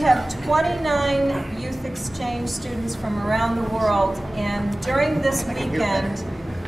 have 29 youth exchange students from around the world, and during this weekend,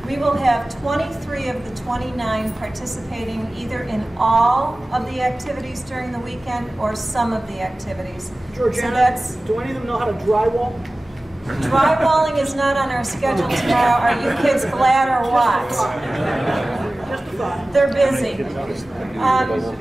we will have 23 of the 29 participating either in all of the activities during the weekend or some of the activities. Georgiana, so that's do any of them know how to drywall? drywalling is not on our schedule tomorrow. Are you kids glad or what? Just a thought. They're busy. Um,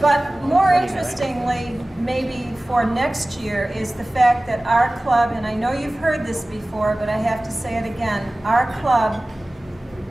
but more interestingly, maybe for next year, is the fact that our club, and I know you've heard this before, but I have to say it again, our club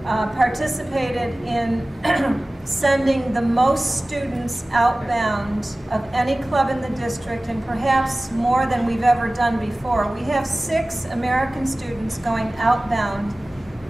uh, participated in sending the most students outbound of any club in the district and perhaps more than we've ever done before. We have six American students going outbound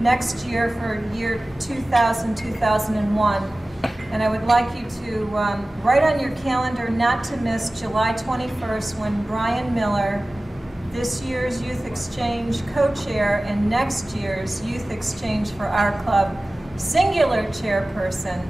next year for year 2000-2001. And I would like you to um, write on your calendar not to miss July 21st when Brian Miller, this year's Youth Exchange co-chair and next year's Youth Exchange for our club singular chairperson,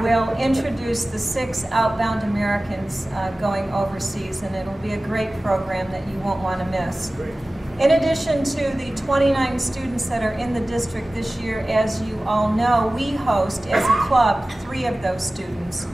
will introduce the six outbound Americans uh, going overseas, and it'll be a great program that you won't want to miss. Great. In addition to the 29 students that are in the district this year, as you all know, we host as a club three of those students.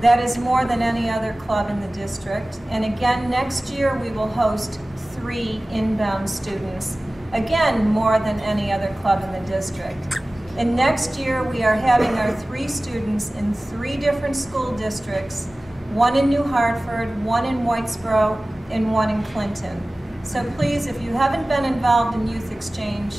That is more than any other club in the district. And again, next year we will host three inbound students. Again, more than any other club in the district. And next year we are having our three students in three different school districts, one in New Hartford, one in Whitesboro, and one in Clinton. So please, if you haven't been involved in Youth Exchange,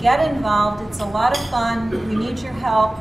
get involved. It's a lot of fun. We need your help.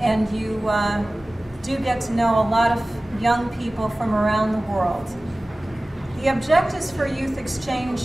And you uh, do get to know a lot of young people from around the world. The objectives for Youth Exchange,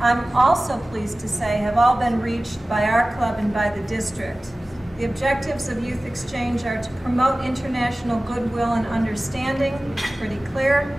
I'm also pleased to say, have all been reached by our club and by the district. The objectives of Youth Exchange are to promote international goodwill and understanding, pretty clear,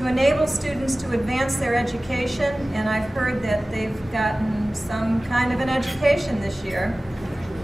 to enable students to advance their education, and I've heard that they've gotten some kind of an education this year,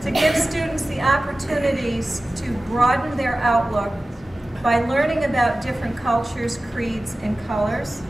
to give students the opportunities to broaden their outlook by learning about different cultures, creeds, and colors,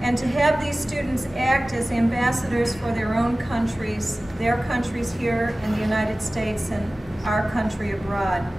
and to have these students act as ambassadors for their own countries, their countries here in the United States and our country abroad.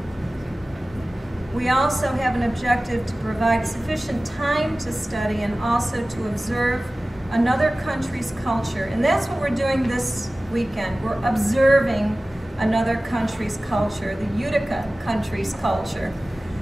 We also have an objective to provide sufficient time to study and also to observe another country's culture. And that's what we're doing this weekend. We're observing another country's culture, the Utica country's culture.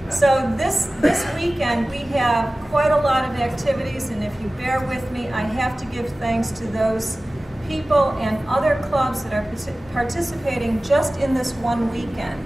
So this, this weekend we have quite a lot of activities and if you bear with me, I have to give thanks to those people and other clubs that are participating just in this one weekend.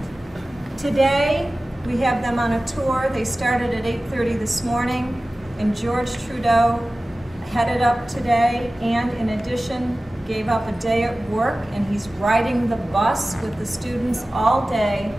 Today, we have them on a tour. They started at 8.30 this morning, and George Trudeau headed up today, and in addition, gave up a day at work, and he's riding the bus with the students all day.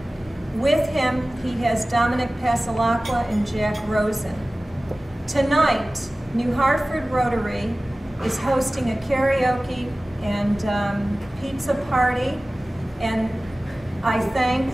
With him, he has Dominic Pasalacqua and Jack Rosen. Tonight, New Hartford Rotary is hosting a karaoke and um, pizza party, and I thank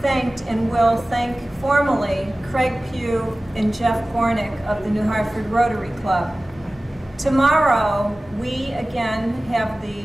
thanked and will thank formally Craig Pugh and Jeff Gornick of the New Hartford Rotary Club. Tomorrow, we again have the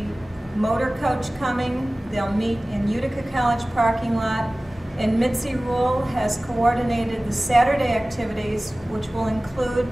motor coach coming. They'll meet in Utica College parking lot. And Mitzi Rule has coordinated the Saturday activities, which will include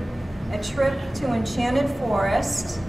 a trip to Enchanted Forest,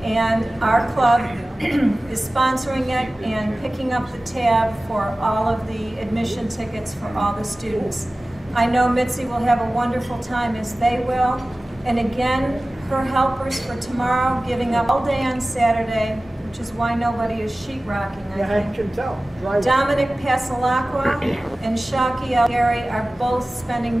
and our club is sponsoring it and picking up the tab for all of the admission tickets for all the students. I know Mitzi will have a wonderful time as they will. And again, her helpers for tomorrow, giving up all day on Saturday, which is why nobody is sheetrocking, I Yeah, I can tell. Dominic Pasalacqua and Shaki Gary are both spending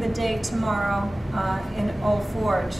the day tomorrow uh, in Old Forge.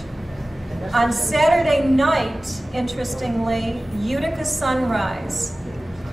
On Saturday night, interestingly, Utica Sunrise,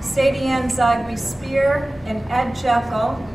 Sadie Ann Zogby Spear and Ed Jekyll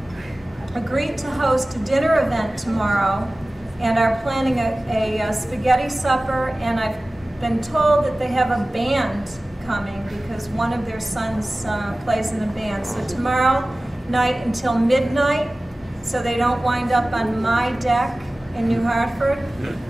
agreed to host a dinner event tomorrow and are planning a, a, a spaghetti supper and I've been told that they have a band coming because one of their sons uh, plays in a band. So tomorrow night until midnight, so they don't wind up on my deck in New Hartford.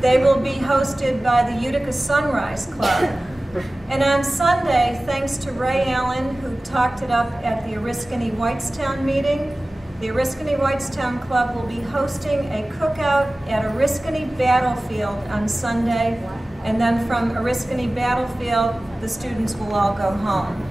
They will be hosted by the Utica Sunrise Club. And on Sunday, thanks to Ray Allen, who talked it up at the Oriskany Whitestown meeting, the Oriskany Whitestown Club will be hosting a cookout at Oriskany Battlefield on Sunday, and then from Oriskany Battlefield, the students will all go home.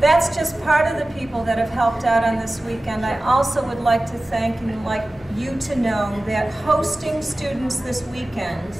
That's just part of the people that have helped out on this weekend. I also would like to thank and like you to know that hosting students this weekend,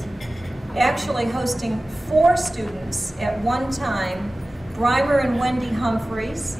actually hosting four students at one time, Brimer and Wendy Humphreys,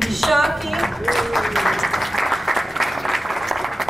Shockey.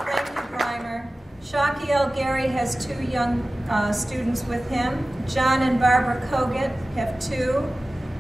Thank you, Brimer. Shockey Elgary has two young uh, students with him. John and Barbara Kogut have two.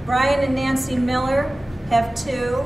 Brian and Nancy Miller have two.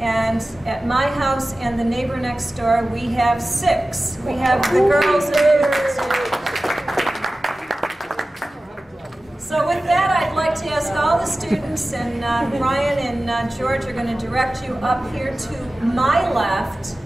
And at my house and the neighbor next door, we have six. We have the girls and So with that, I'd like to ask all the students, and uh, Brian and uh, George are going to direct you up here to my left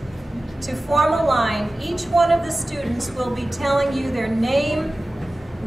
to form a line. Each one of the students will be telling you their name,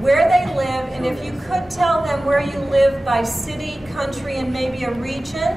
where they live, and if you could tell them where you live by city, country, and maybe a region,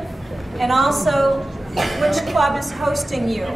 and also which club is hosting you.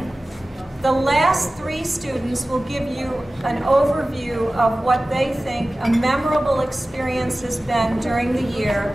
The last three students will give you an overview of what they think a memorable experience has been during the year.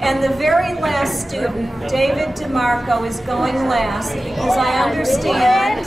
And the very last student, David DeMarco, is going last because I understand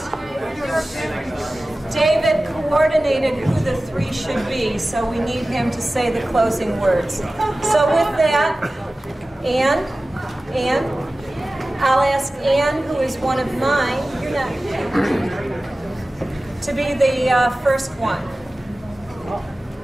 David coordinated who the three should be, so we need him to say the closing words. So with that, Anne, Anne, I'll ask Anne, who is one of mine, you're not, to be the uh, first one.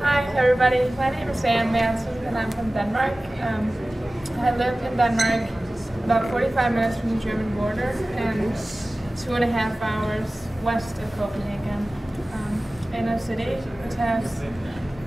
Hi everybody, my name is Anne Manson and I'm from Denmark. Um, I live in Denmark about 45 minutes from the German border and two and a half hours west of Copenhagen um, in a city which has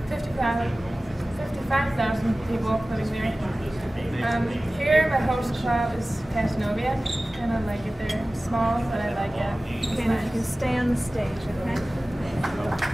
55,000 55, people living there. Um, here my host club is Cazenovia and I like it there. It's small but I like it. It's Okay, nice. if you stay on the stage, okay?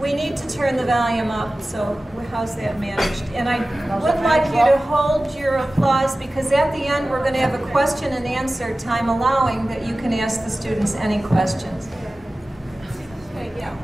We need to turn the volume up, so how's that managed? And I would like you to hold your applause because at the end, we're going to have a question and answer, time allowing, that you can ask the students any questions. Okay, yeah.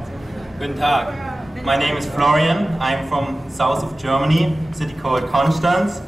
Guten Tag. My name is Florian. I'm from south of Germany, city called Konstanz.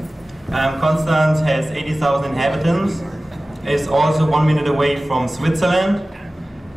Um, Konstanz has 80,000 inhabitants. It's also one minute away from Switzerland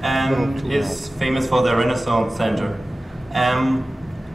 and is famous for the Renaissance Center. Um,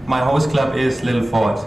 my host club is Little Fort.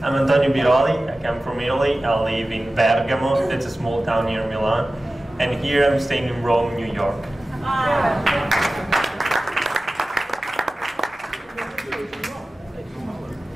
I'm Antonio Biroli. I come from Italy. I live in Bergamo. It's a small town near Milan. And here I'm staying in Rome, New York.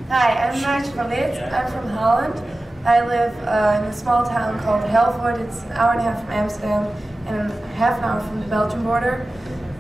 Hi, I'm Marge Verleet. I'm from Holland. I live uh, in a small town called Helvoort. It's an hour and a half from Amsterdam and half an hour from the Belgian border.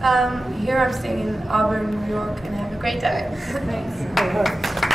Um, here I'm staying in Auburn, New York, and have a great time. Thanks.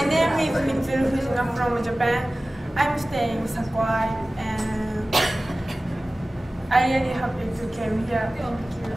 My name is Mitsuru Fujiga from Japan. I'm staying in Sakuai and I really happy to came here. Thank you.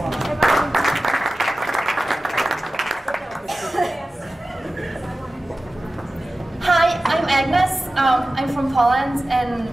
Hi, I'm Agnes. Um, I'm from Poland, and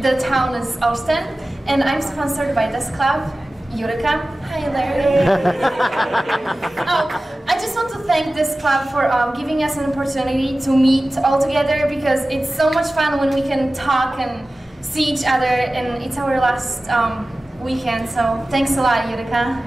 the town is Austin. And I'm sponsored by this club, Eureka. Hi, Larry. oh, I just want to thank this club for um, giving us an opportunity to meet all together because it's so much fun when we can talk and see each other, and it's our last um, weekend. So thanks a lot, Eureka.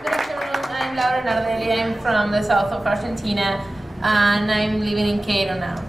Good afternoon, I'm Laura Nardelli. I'm from the south of Argentina and I'm living in Cairo now.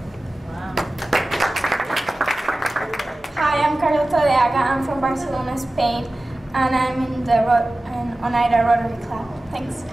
Hi, I'm Carlota Leaga. I'm from Barcelona, Spain, and I'm in the Oneida Rotary Club. Thanks.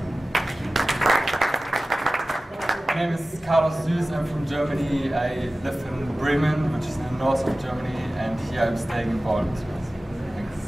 My name is Carlos Süß. I'm from Germany. I live in Bremen, which is in the north of Germany, and here I'm staying in Poland. Thanks.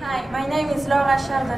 Hi, my name is Laura Charles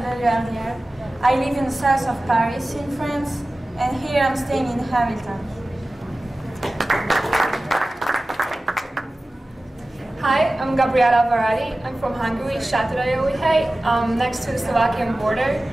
I live in the south of Paris in France, and here I'm staying in Hamilton. Hi, I'm Gabriela Varadi. I'm from Hungary, Sátoraljaújhely, um, next to the Slovakian border.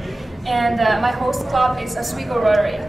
And uh, my host club is Oswego Rotary.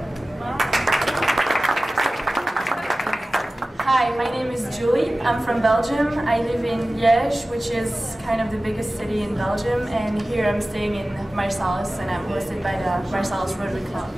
Hi, my name is Julie. I'm from Belgium. I live in Liège, which is kind of the biggest city in Belgium. And here I'm staying in Marcellus, and I'm hosted by the Marcellus Rotary Club.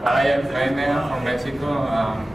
Hi, I am Jaime from Mexico. Um,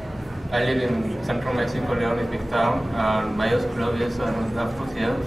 I live in central Mexico, León, a big town, uh, and my club is on Los Fusiados.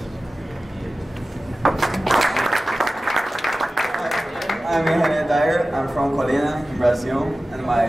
I'm René Dyer. I'm from Colina, Brazil, and my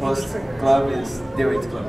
host club is The Wait Club.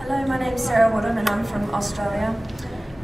Hello, my name is Sarah Woodham, and I'm from Australia.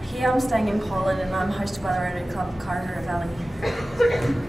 Here I'm staying in Poland, and I'm hosted by the Rotary Club Carter Valley.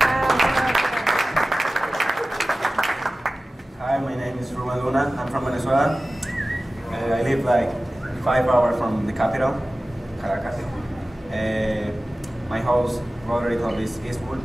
I'm from Venezuela. Uh, I live like five hours from the capital, Caracas. Uh, my house Rotary Club is Eastwood,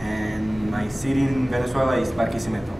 and my city in Venezuela is Barquisimeto.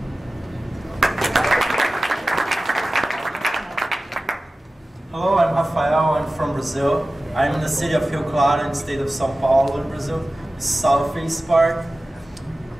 Hello, I'm Rafael. I'm from Brazil. I'm in the city of Rio Claro in the state of São Paulo in Brazil, southeast part.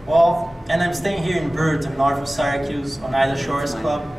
Well, and I'm staying here in Brewerton, north of Syracuse, on Isla Shores Club.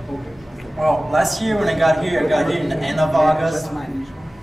Well, last year when I got here, I got here in the end of August,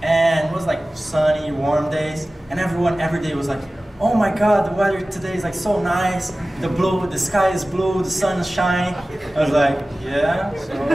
and it was like sunny, warm days, and everyone every day was like, oh my god, the weather today is like so nice, the blue, the sky is blue, the sun is shining. I was like, yeah, so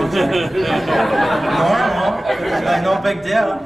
normal, like no big deal.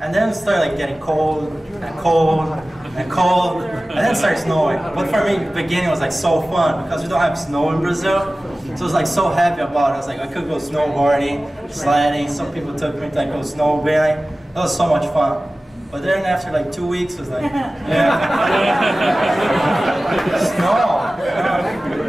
And then it started like getting cold and cold and cold, and then it started snowing. But for me, the beginning was like so fun because we don't have snow in Brazil. So I was like so happy about it. I was like, I could go snowboarding, sledding. Some people took me to like go snowboarding. That was so much fun. But then after like two weeks, it was like, yeah.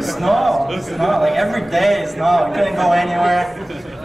snow, snow, snow. Like every day, is snow. I couldn't go anywhere.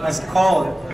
It's cold.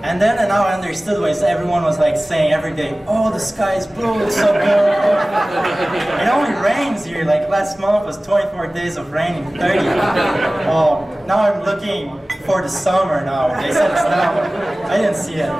And then and now I understood why everyone was like saying every day, oh, the sky is blue, it's so good. it only rains here, like last month was 24 days of rain in 30. Oh, now I'm looking for the summer now. They said it's now. I didn't see it.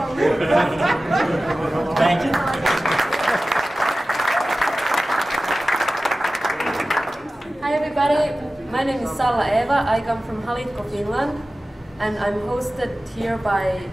Thank you. Hi everybody, my name is Salla Eva. I come from Halikko, Finland, and I'm hosted here by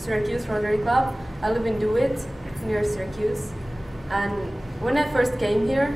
Syracuse Rotary Club. I live in DeWitt, near Syracuse. And when I first came here,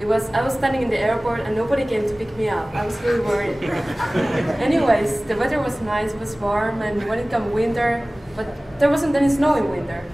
it was I was standing in the airport and nobody came to pick me up. I was really worried. Anyways, the weather was nice, it was warm, and when it came winter, but there wasn't any snow in winter.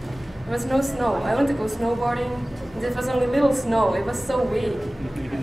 There was no snow. I went to go snowboarding. There was only little snow. It was so weak.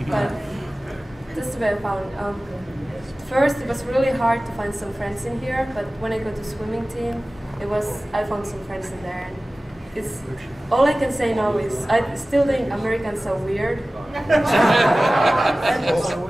But that's the way I found. Um, first, it was really hard to find some friends in here, but when I got to swimming team, it was I found some friends in there. And it's all I can say now is I still think Americans are weird.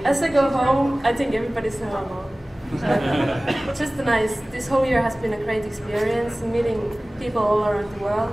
as I go home, I think everybody's normal. just a nice. This whole year has been a great experience, meeting people all around the world,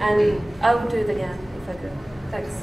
and I would do it again if I could. Thanks.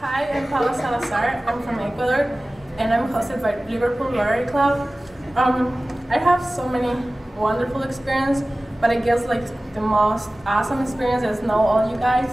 Hi, I'm Paula Salazar. I'm from Ecuador and I'm hosted by Liverpool Rotary Club. Um, I have so many wonderful experience, but I guess like the most awesome experience is know all you guys.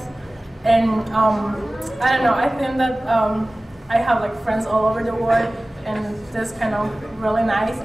And um, I don't know, I think that um, I have like friends all over the world and this kind of really nice.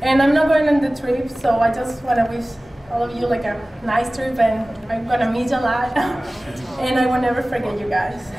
And I'm not going on the trip, so I just want to wish all of you like a nice trip and I'm gonna meet you a lot. and I will never forget you guys.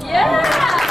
Yeah!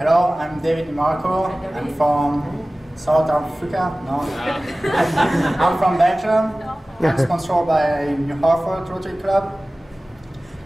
Hello, I'm David DiMarco. I'm from South Africa. No, ah. I'm from Belgium. I'm sponsored by New Hartford Rotary Club.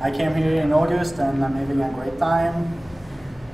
I came here in August and I'm having a great time.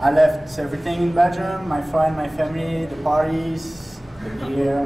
I left everything in Belgium, my friend, my family, the parties, the beer.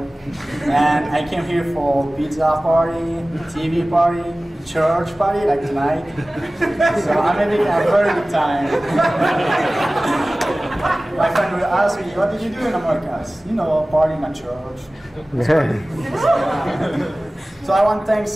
And I came here for pizza party, TV party, church party like tonight. So I'm having a very good time. My friend will ask me, what did you do in America? You know, partying at church. so I want to thank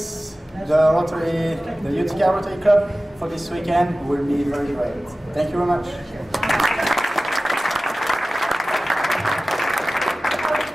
the Rotary, the Utica Rotary Club for this weekend. It will be very great. Thank you very much.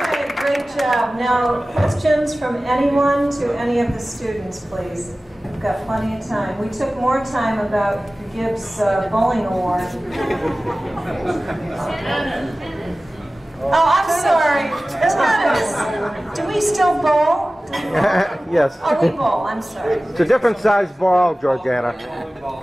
Okay, great job. Now, questions from anyone to any of the students, please. We've got plenty of time. We took more time about Gibbs uh, Bowling Award. Oh, I'm sorry. Tennis. Do we still bowl? yes. Oh, we bowl. I'm sorry. It's a different size ball, Georgiana.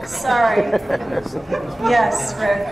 Sorry. Yes, Rick.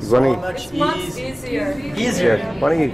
School here and school there. So Running- much It's much easier. Easier. Yes. Why don't you?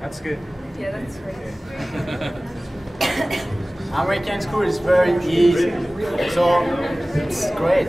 That's good. Yeah, that's right. American school is very easy, so it's great.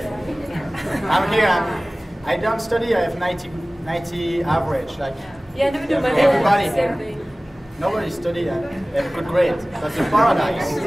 I'm here. I'm, I don't study. I have 90, 90 average. Like Yeah, I never do my everybody Same here. thing. Nobody study and have good grade. That's a paradise.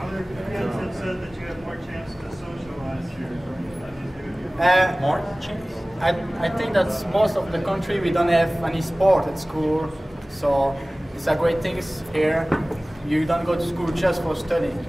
Other kids have said that you have more chance to socialize here. Uh, More I, I think that most of the country we don't have any sport at school, so it's a great thing here. You don't go to school just for studying.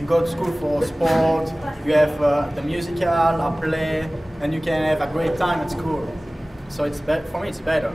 You go to school for sport. You have uh, the musical, a play, and you can have a great time at school. So it's be- for me, it's better.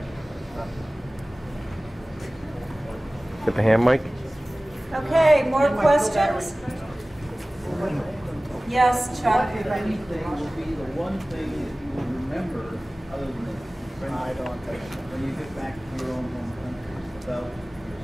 Get the hand mic. Okay, more questions? Yes, Chuck. I don't think. When you get back to your own home country, about your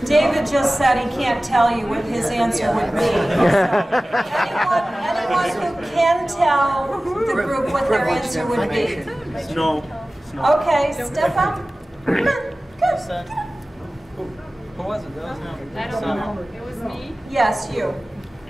state. David just said he can't tell you what his answer would be. Anyone, anyone who can tell the group what their answer would be? No. Okay, step up. Come on, good. Who was it? That was him. I don't know. It was me. Yes, you.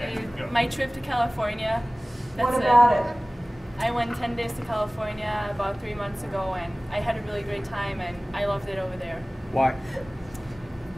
Uh, My trip to California. What about it. I went 10 days to California about three months ago and I had a really great time and I loved it over there. Why?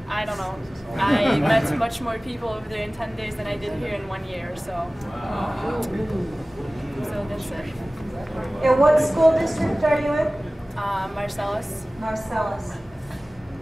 I don't know. I met much more people over there in 10 days than I did here in one year, so. So that's it. And what school district are you in? Uh, Marcellus. Marcellus.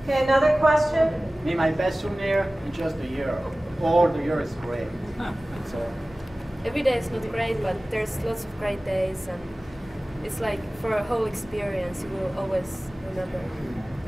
Okay, another question? Me, my best souvenir is just the year. All the year is great. So Every day is not great, but there's lots of great days, and it's like for a whole experience, you will always remember.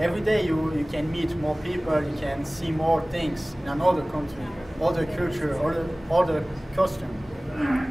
every day you, you can meet more people, you can see more things in another country, other culture, other, other costume.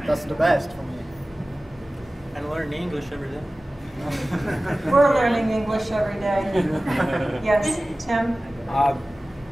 That's the best for me. And learn English every day. We're learning English every day. Yes, Tim? Uh,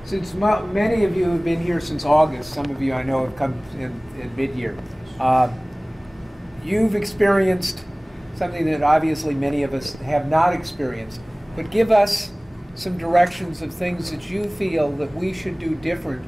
Since mo- many of you have been here since August, some of you I know have come in, in mid-year. Uh, you've experienced something that obviously many of us have not experienced. But give us some directions of things that you feel that we should do different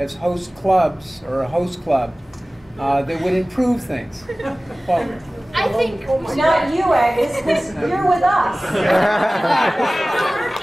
as host clubs or a host club uh, that would improve things. Well, I think Not you, Agnes, you're with us.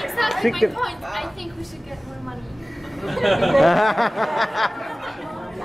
exactly my point. I think we should get more money.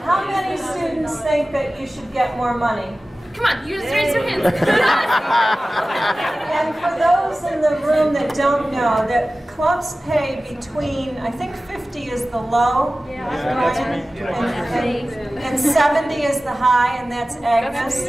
How many students think that you should get more money? Come on, you just raise your hands. And for those in the room that don't know, that clubs pay between, I think 50 is the low, Ryan, and, and, and 70 is the high, and that's Agnes.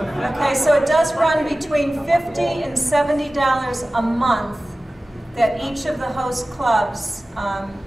Okay, so it does run between 50 and 70 dollars a month that each of the host clubs um,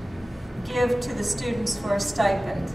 give to the students for a stipend.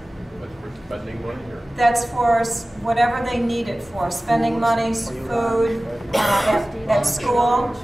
Spending money or? That's for whatever they need it for, spending money, food, uh, at, at school.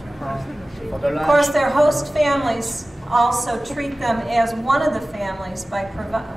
Of course, their host families also treat them as one of the families by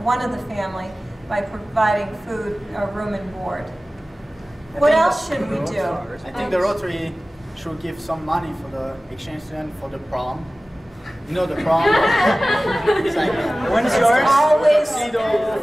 one of the family by providing food, uh, room and board. What else should we do? I think the Rotary should give some money for the exchange student for the prom. you know the prom. it's like, When is It's yours? always- Tuxedo,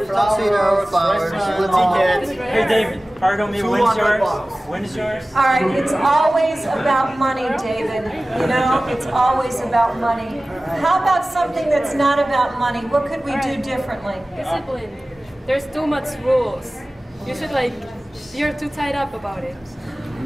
Tuxedo, flowers, flowers, restaurant, ticket. ticket. Hey David, pardon me, when's 200 yours? bucks. When is yours? All right, it's always about money, David. You know, it's always about money. How about something that's not about money? What could we do differently? Discipline. There's too much rules. You should like, you're too tied up about it.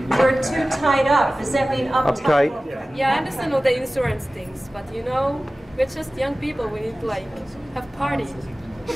We're too tied up. Does that mean uptight? Uptight. Yeah, I understand all the insurance things, but you know, we're just young people. We need to like have parties.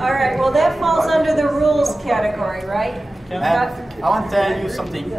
All right, well, that falls under the rules category, right? And I want to tell you something.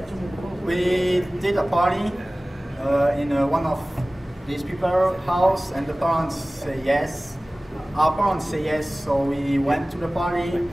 We did a party uh, in uh, one of these people's house, and the parents say yes. Our parents say yes, so we went to the party.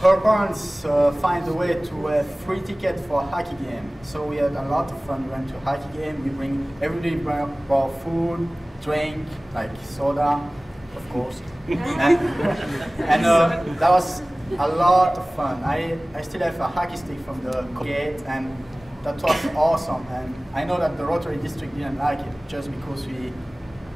Her parents uh, find a way to a free ticket for a hockey game. So we had a lot of fun. We went to a hockey game. We bring everybody bring our food, drink, like soda, of course. and and uh, that was a lot of fun. I, I still have a hockey stick from the gate, and that was awesome. And I know that the Rotary District didn't like it just because we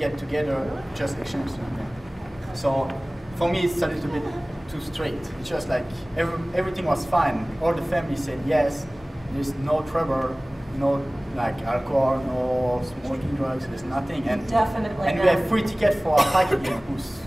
get together, just exchange something. So for me, it's a little bit too straight. It's just like every, everything was fine. All the family said yes. There's no trouble, no like alcohol, no smoking drugs. There's nothing. And Definitely And we have free ticket for a game, who's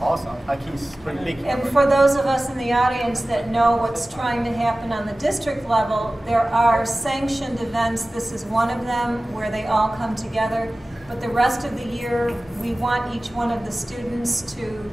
awesome. Hockey is pretty big. And for those of us in the audience that know what's trying to happen on the district level, there are sanctioned events. This is one of them where they all come together. But the rest of the year, we want each one of the students to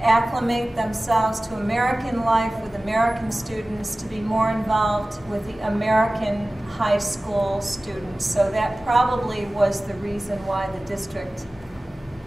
acclimate themselves to American life with American students, to be more involved with the American high school students. So that probably was the reason why the district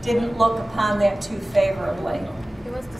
didn't look upon that too favorably.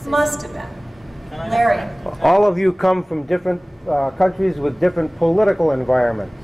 Must have been. Larry? All of you come from different uh, countries with different political environments.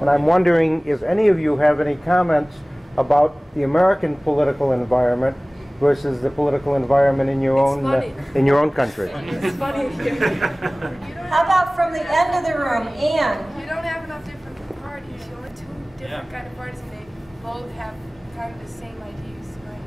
And I'm wondering if any of you have any comments about the American political environment versus the political environment in your own uh, in your own country. It's funny. How about from the end of the room, Anne? You don't have enough different parties. You only two different kind of parties, and they both have kind of the same ideas. Right?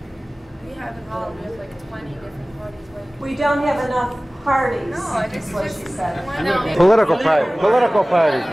We have in Holland, we have like 20 different parties. Where We don't have enough parties, No, is it's what just she said. one- No. Political party, political parties.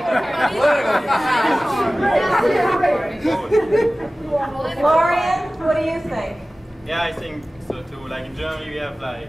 Florian, what do you think? Yeah, I think so too. Like in Germany, we have like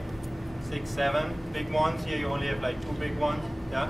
six, seven big ones. Here, you only have like two big ones. Yeah.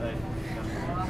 Like,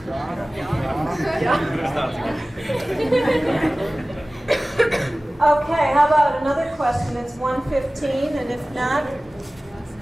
Okay, how about another question? It's 1:15, and if not,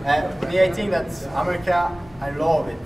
Uh, me, I think that America, I love it.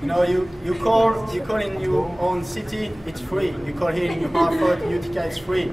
You know, you, you call you call in your own city, it's free. You call here in New Hartford, Utica, it's free.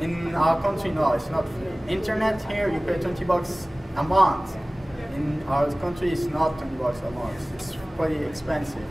In our country, no, it's not free. Internet here, you pay 20 bucks a month. In our country, it's not 20 bucks a month. It's pretty expensive.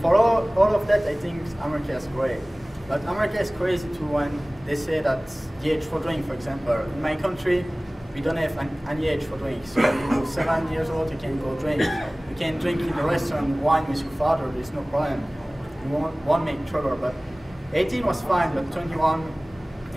For all, all of that, I think America is great. But America is crazy too when they say that the age for drink, for example. In my country, we don't have an, any age for drink. So you're seven years old, you can go drink. You can drink in the restaurant wine with your father, there's no problem. You won't, won't make trouble. But 18 was fine, but 21,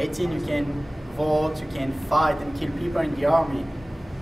18 you can vote, you can fight and kill people in the army.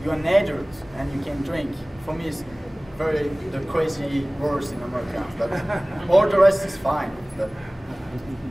You're an adult and you can drink. For me, it's very the crazy worst in America. But all the rest is fine. But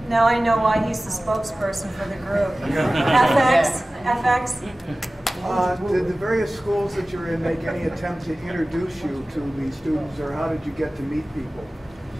now I know why he's the spokesperson for the group. FX, FX? Uh, did the various schools that you're in make any attempt to introduce you to the students, or how did you get to meet people?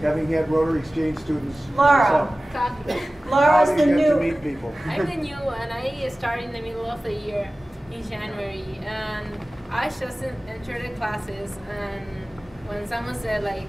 Having had Rotary Exchange students. Laura. myself, Laura's the do you get new. to meet people? I'm the new and I started in the middle of the year in January. And I just en- entered the classes and when someone said like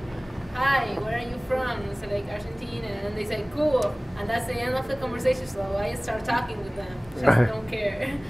hi where are you from? I said like Argentina. And they said cool. And that's the end of the conversation so I start talking with them. Just don't care.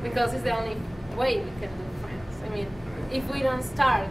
Because it's the only way we can do friends. I mean if we don't start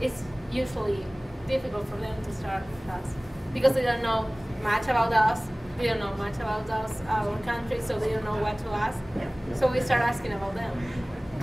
it's usually difficult for them to start with us because they don't know much about us. They don't know much about us, our country, so they don't know what to ask. So we start asking about them.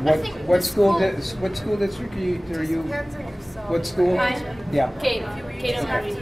What, think what the school, school- di- what school district are you, are you? Depends on yourself. What school? Mine? Yeah. Kate, Kate Emory.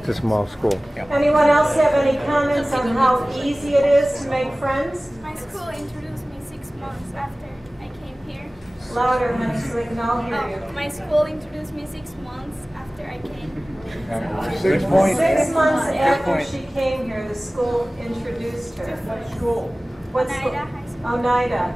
It's a small school. Anyone else have any comments on how easy it is to make friends? My school introduced me six months after I came here. Louder, honey, so we can all hear Oh, you. my school introduced me six months after I came. Good point. Six months Good after point. she came here, the school introduced her. What school? What school? Oneida High School. Oneida.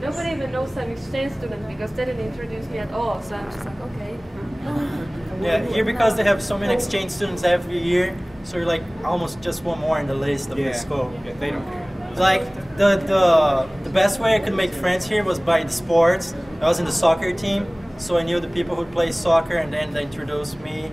Nobody even knows I'm exchange student because they didn't introduce me at all. So I'm just like, okay. Yeah, here because they have so many exchange students every year, so you're like almost just one more in the list of Yeah. the school. Yeah, they don't care. Like the the the best way I could make friends here was by the sports. I was in the soccer team, so I knew the people who play soccer, and then they introduced me.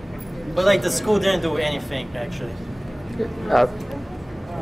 But like the school didn't do anything actually. Uh,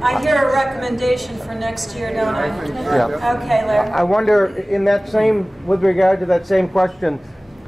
I hear a recommendation for next year, don't I? Yeah. Okay, Larry. I wonder, in that same, with regard to that same question,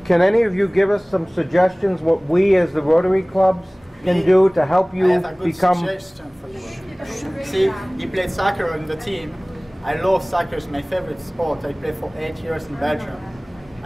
can any of you give us some suggestions what we as the Rotary clubs can do to help I you have a good become? suggestion for you. See, you played soccer on the team. I love soccer, it's my favorite sport. I played for eight years in Belgium.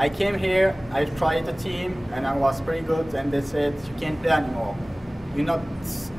I came here, I tried the team, and I was pretty good, and they said, you can't play anymore. You're not,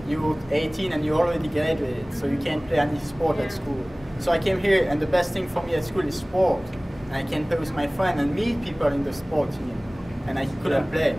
you're 18 and you already graduated, so you can't play any sport at school. So I came here, and the best thing for me at school is sport. And I can play with my friend and meet people in the sport team, and I couldn't play.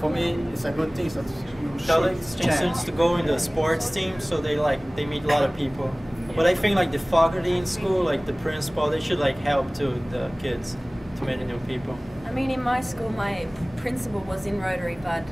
For me, it's a good thing that you Tell should exchange students to go in the sports team, so they like they meet a lot of people. But I think like the faculty in school, like the principal, they should like help to the kids to meet new people. I mean, in my school, my principal was in Rotary, but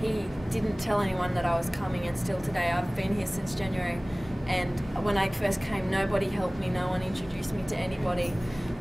he didn't tell anyone that I was coming, and still today, I've been here since January. And when I first came, nobody helped me, no one introduced me to anybody,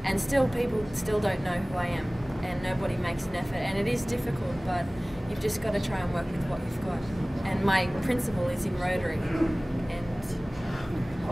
and still, people still don't know who I am, and nobody makes an effort. And it is difficult, but you've just got to try and work with what you've got. And my principal is in Rotary,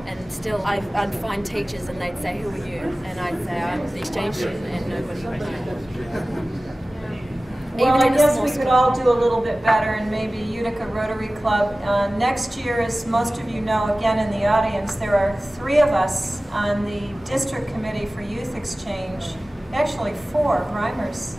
and and still I, I'd find teachers and they'd say, who are you? And I'd say, I'm the exchange student, and nobody would know. Well, I guess we could all do a little bit better, and maybe Utica Rotary Club. Uh, next year, as most of you know, again in the audience, there are three of us on the district committee for youth exchange. Actually, four, Reimers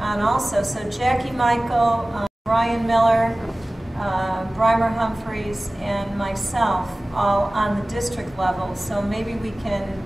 on also. So Jackie Michael, uh, Brian Miller, uh, Brimer Humphreys, and myself, all on the district level. So maybe we can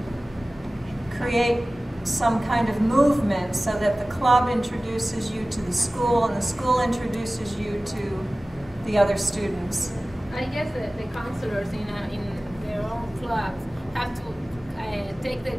create some kind of movement so that the club introduces you to the school and the school introduces you to the other students. I guess the, the counselors in, in their own clubs have to uh, take the,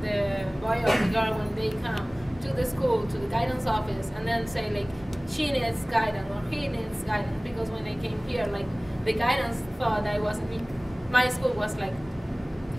the boy or the girl when they come to the school, to the guidance office, and then say like, she needs guidance or he needs guidance. Because when I came here, like the guidance thought I wasn't, my school was like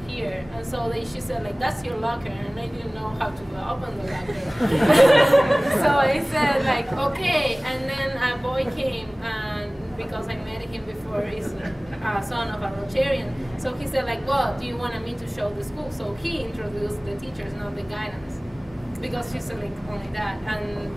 here, and so they, she said like, that's your locker, and I didn't know how to uh, open the locker. so I said like, okay, and then a boy came, and because I met him before, he's a son of a Rotarian, so he said like, well, do you want me to show the school? So he introduced the teachers, not the guidance, because she said like only that, and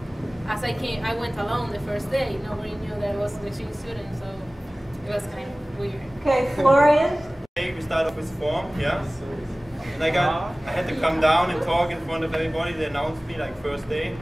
as I came, I went alone the first day, nobody knew that I was the exchange student, so it was kind of weird. Okay, Florian? We start off with form, yeah. And I got, I had to come down and talk in front of everybody. They announced me like first day.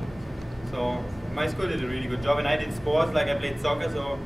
So my school did a really good job, and I did sports. Like I played soccer, so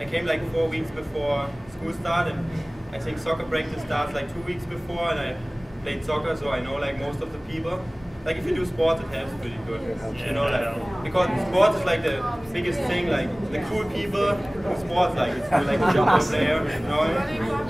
I came like four weeks before school started. And I think soccer practice starts like two weeks before, and I played soccer, so I know like most of the people. Like if you do sports, it helps pretty good. You know, like because sports is like the biggest thing. Like the cool people do sports, like it's cool, like a football player. You know.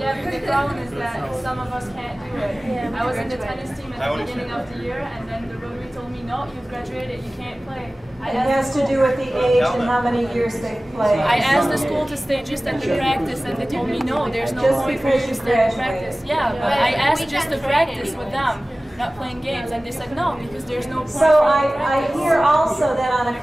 Yeah, but the problem is that some of us can't do it. I was in the tennis team at the beginning of the year, and then the Rotary told me, no, you've graduated, you can't play. I It has to do with the age and how many years they play. I asked the school to stay just at the practice, and they told me, no, there's no Just point for because you to stay at practice. Yeah, but I asked just to practice with them, not playing games, and they said, no, because there's no point So for you to I, I hear also that on a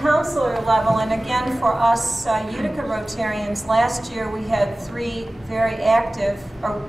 counselor level, and again for us uh, Utica Rotarians, last year we had three very active, or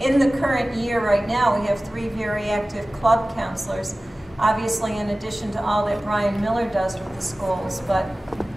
in the current year right now, we have three very active club counselors. Obviously, in addition to all that Brian Miller does with the schools, but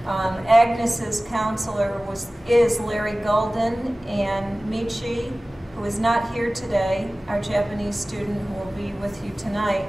um, Agnes's counselor was is Larry Golden and Michi, who is not here today, our Japanese student who will be with you tonight.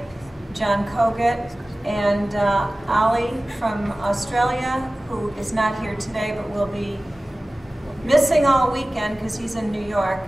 John Kogut, and uh, Ali from Australia, who is not here today but will be missing all weekend because he's in New York.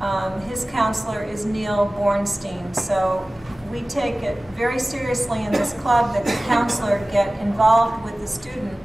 Um, his counselor is Neil Bornstein. So we take it very seriously in this club that the counselor get involved with the student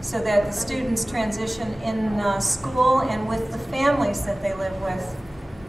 so that the students transition in uh, school and with the families that they live with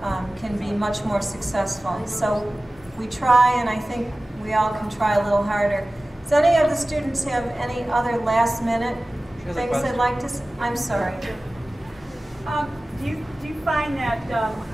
um, can be much more successful. So we try, and I think we all can try a little harder. Does any of the students have any other last minute things they'd like to? say? I'm sorry. Um, do you do you find that um,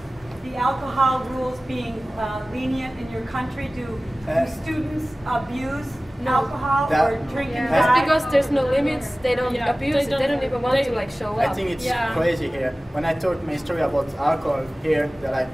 the alcohol rules being uh, lenient in your country do, Uh, do students abuse No. alcohol That- or drink and Just drive? because there's no limits, they don't Yeah, abuse they it. They don't- don't even want they- to like show up. I think it's Yeah. crazy here. When I told my story about alcohol here, they're like,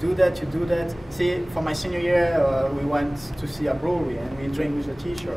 do that, you do that. See, for my senior year, uh, we went to see a brewery and we drank with a teacher.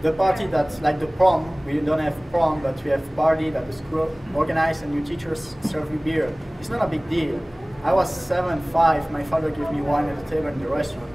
The party that's like the prom, we don't have prom, but we have party that the school organized and your teachers serve you beer. It's not a big deal. I was seven, five, my father gave me wine at the table in the restaurant.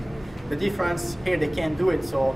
The difference here, they can't do it, so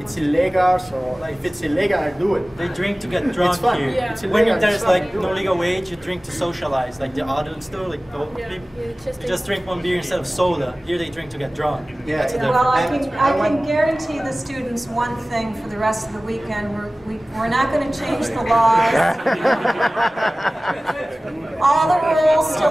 it's illegal, so like, if it's illegal, I do it. They drink to get drunk it's fun. here. It's When there's it's fun. like no legal wage, you drink to socialize, like the adults do. Like the old people, just, just drink one beer instead of soda. Here they drink to get drunk. Yeah. That's the Well, I can, I can guarantee the students one thing for the rest of the weekend. We're, we, we're not going to change the laws. All the rules still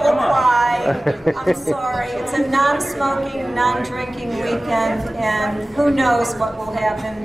apply. I'm sorry. It's a non-smoking, non-drinking weekend, and who knows what will happen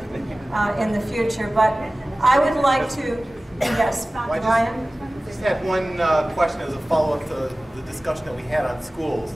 uh, in the future. But I would like to, yes, Brian? Just had one uh, question as a follow-up to the discussion that we had on schools.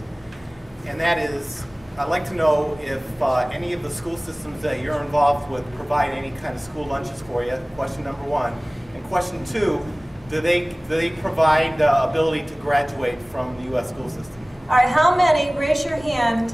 And that is, I'd like to know if uh, any of the school systems that you're involved with provide any kind of school lunches for you, question number one. And question two, do they, do they provide the ability to graduate from the U.S. school system? All right, how many, raise your hand,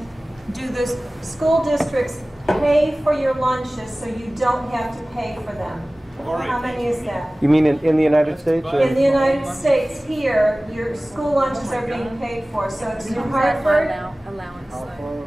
do the school districts pay for your lunches so you don't have to pay for them? How many is that? You mean in, in the United States? or- In the United States, here, your school lunches are being paid for, so it's New Hartford, allowance though.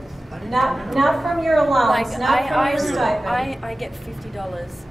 not, not from your allowance, Like not I, from I, your stipend. I, I get fifty dollars,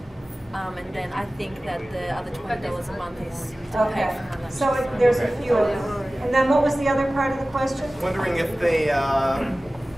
um, and then I think that the other twenty dollars a month is to pay for Okay, my lunch. so it- there's a few of them. And then what was the other part of the question? Wondering if they, uh,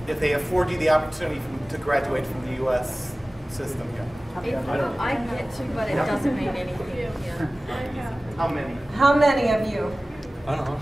if they afford you the opportunity from- to graduate from the U.S. system here? I get to, but it doesn't mean anything. Yeah. How many? How many of you? I don't know.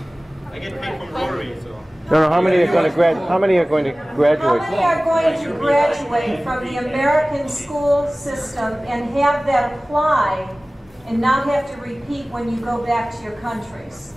I get paid from Rotary, so. No, no, how many are going to grad, how many are going to graduate? How graduate? many are going to graduate from the American school system and have that apply and not have to repeat when you go back to your countries?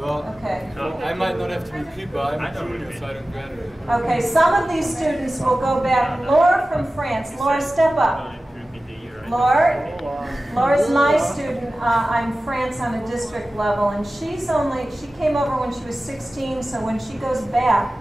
Well, Okay. I might not have to repeat, but I'm a junior, so I don't graduate. Okay, some of these students will go back. Laura from France. Laura, step up. Laura, Laura's my student. Uh, I'm France on a district level, and she's only, she came over when she was 16, so when she goes back,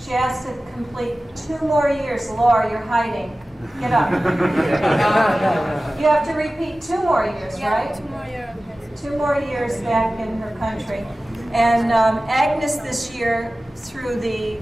she has to complete two more years. Laura, you're hiding. Get up. You have to repeat two more years, right? Yeah, two more years. two more years back in her country. And um, Agnes this year, through the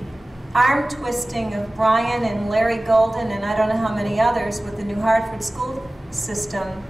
arm twisting of Brian and Larry Golden and I don't know how many others with the New Hartford school system,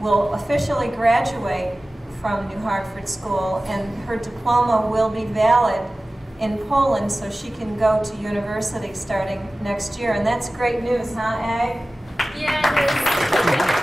will officially graduate from New Hartford School and her diploma will be valid in Poland so she can go to university starting next year. And that's great news, huh, Ag? to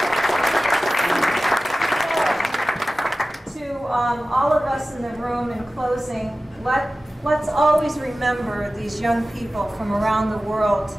um, all of us in the room in closing, let, let's always remember these young people from around the world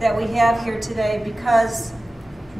that we have here today because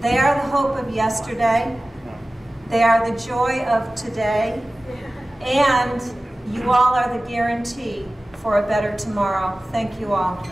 they are the hope of yesterday, they are the joy of today, and you all are the guarantee for a better tomorrow. Thank you all.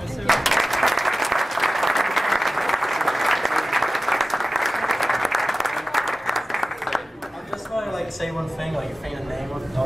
Like say one thing, like in the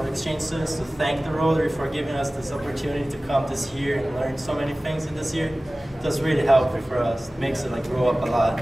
exchange students, to thank the Rotary for giving us this opportunity to come this year and learn so many things in this year. That's really helpful for us. It makes it like grow up a lot.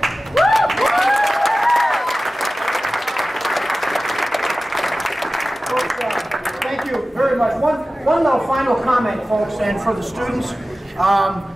Thank you very much. One, one little final comment, folks, and for the students. Um,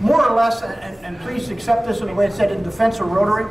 more or less, and, and please accept this in the way it's said, in defense of Rotary,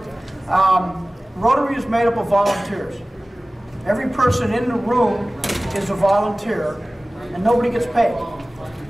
um, Rotary is made up of volunteers. Every person in the room is a volunteer, and nobody gets paid.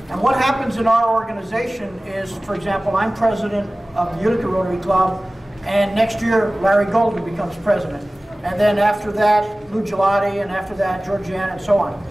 And what happens in our organization is, for example, I'm president of the Utica Rotary Club, and next year Larry Golden becomes president. And then after that, Lou Gelati, and after that, Georgiana, and so on.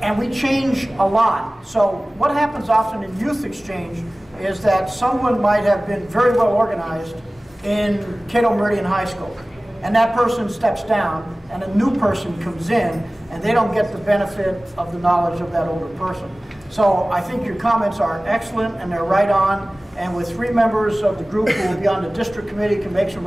And we change a lot. So what happens often in youth exchange is that someone might have been very well organized in Cato Meridian High School. And that person steps down, and a new person comes in, and they don't get the benefit of the knowledge of that older person. So I think your comments are excellent, and they're right on. And with three members of the group who will be on the district committee can make some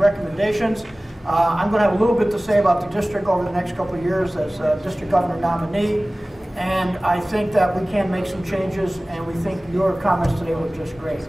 recommendations. Uh, I'm going to have a little bit to say about the district over the next couple of years as district governor nominee. And I think that we can make some changes, and we think your comments today were just great.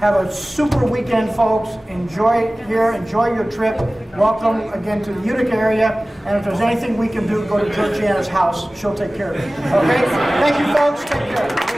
Have a super weekend, folks. Enjoy here. Enjoy your trip. Welcome again to the Utica area. And if there's anything we can do, go to Georgiana's house. She'll take care of it. Okay? Thank you, folks. Take care.